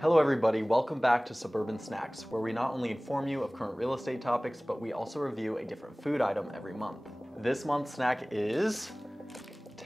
Hello everybody, welcome back to Suburban Snacks, where we not only inform you of current real estate topics, but we also review a different food item every month. This month's snack is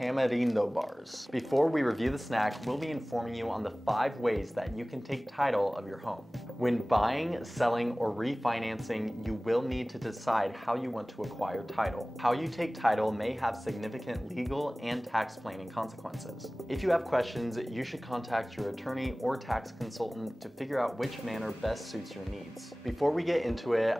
tamarindo bars. Before we review the snack, we'll be informing you on the five ways that you can take title of your home. When buying, selling, or refinancing, you will need to decide how you want to acquire title. How you take title may have significant legal and tax planning consequences. If you have questions, you should contact your attorney or tax consultant to figure out which manner best suits your needs. Before we get into it,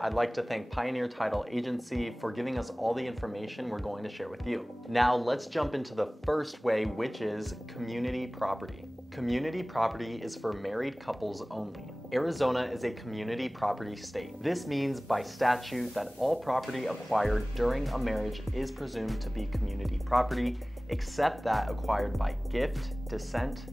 I'd like to thank Pioneer Title Agency for giving us all the information we're going to share with you. Now let's jump into the first way, which is community property. Community property is for married couples only. Arizona is a community property state. This means by statute that all property acquired during a marriage is presumed to be community property, except that acquired by gift, descent,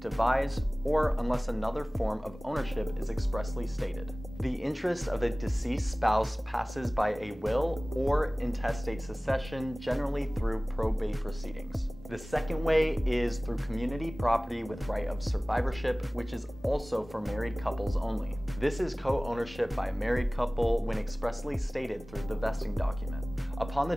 devise, or unless another form of ownership is expressly stated. The interest of the deceased spouse passes by a will or intestate succession, generally through probate proceedings. The second way is through community property with right of survivorship, which is also for married couples only. This is co-ownership by a married couple when expressly stated through the vesting document. Upon the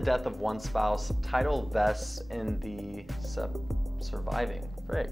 death of one spouse, title vests in the surviving. Frick.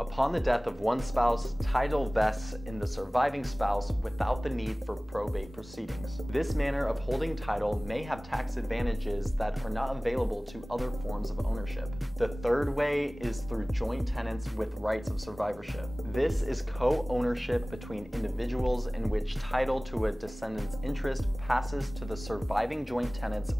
Upon the death of one spouse, title vests in the surviving spouse without the need for probate proceedings. This manner of holding title may have tax advantages that are not available to other forms of ownership. The third way is through joint tenants with rights of survivorship. This is co-ownership between individuals in which title to a descendant's interest passes to the surviving joint tenants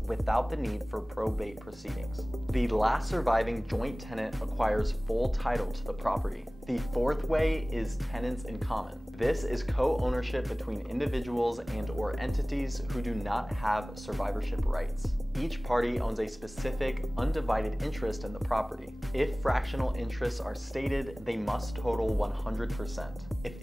without the need for probate proceedings. The last surviving joint tenant acquires full title to the property property. The fourth way is tenants in common. This is co-ownership between individuals and or entities who do not have survivorship rights. Each party owns a specific undivided interest in the property. If fractional interests are stated, they must total 100%. If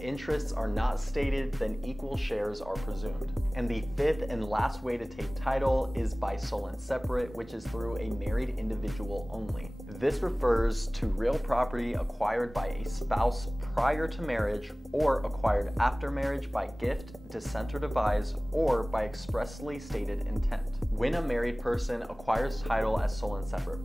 interests are not stated, then equal shares are presumed. And the fifth and last way to take title is by sole and separate, which is through a married individual only. This refers to real property acquired by a spouse prior to marriage or acquired after marriage by gift, descent or devise, or by expressly stated intent. When a married person acquires title as sole and separate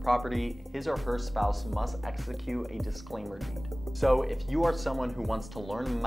property, his or her spouse must execute a disclaimer deed. So if you are someone who wants to learn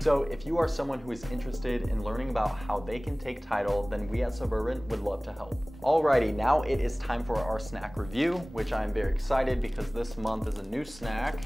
so if you are someone who is interested in learning about how they can take title, then we at Suburban would love to help. Alrighty, now it is time for our snack review, which I'm very excited because this month is a new snack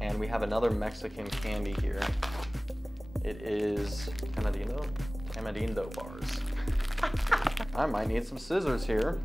and we have another Mexican candy here. It is Canadino, Canadindo bars. I might need some scissors here.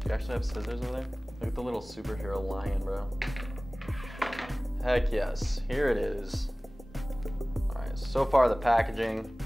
Do you actually have scissors over there? Look at the little superhero lion, bro. Heck yes, here it is. All right, so far the packaging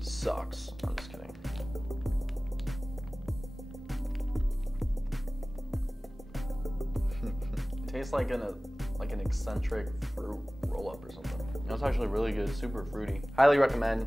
sucks. I'm just kidding. tastes like an, like an eccentric fruit roll-up or something. That's actually really good, super fruity. Highly recommend.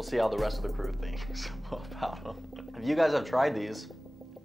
We'll see how the rest of the crew thinks about them. If you guys have tried these,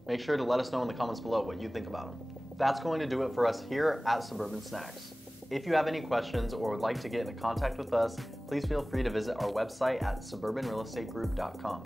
make sure to let us know in the comments below what you think about them. That's going to do it for us here at Suburban Snacks. If you have any questions or would like to get in contact with us, please feel free to visit our website at suburbanrealestategroup.com.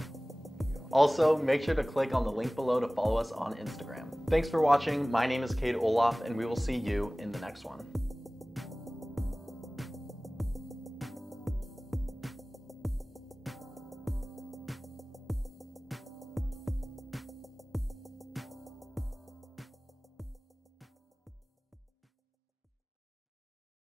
Also, make sure to click on the link below to follow us on Instagram. Thanks for watching. My name is Cade Olaf, and we will see you in the next one.